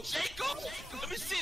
Jacob? Let me see.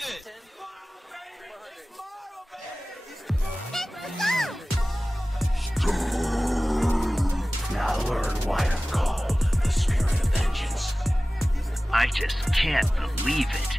Now learn why I'm called the Spirit of Vengeance. I just can't believe it.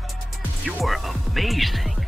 You're amazing.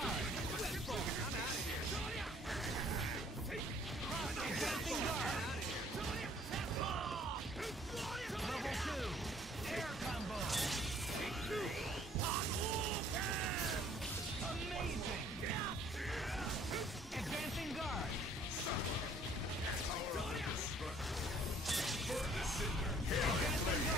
die!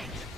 Fight!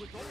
with all...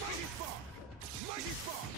Mighty Spark! Mighty Spark!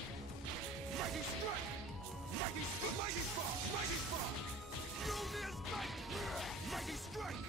Mighty Strike! Mighty Spark! Mighty Spark! Mighty Spark! Mjolnir's Might! Mighty Strike!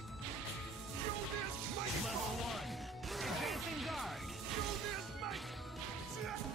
Mjolnir's Mighty Spark! Level 1! Advancing Guard! Mjolnir's Might!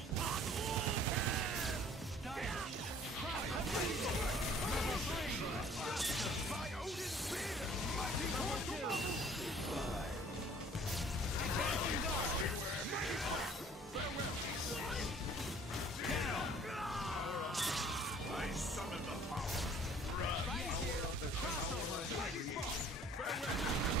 Friendly.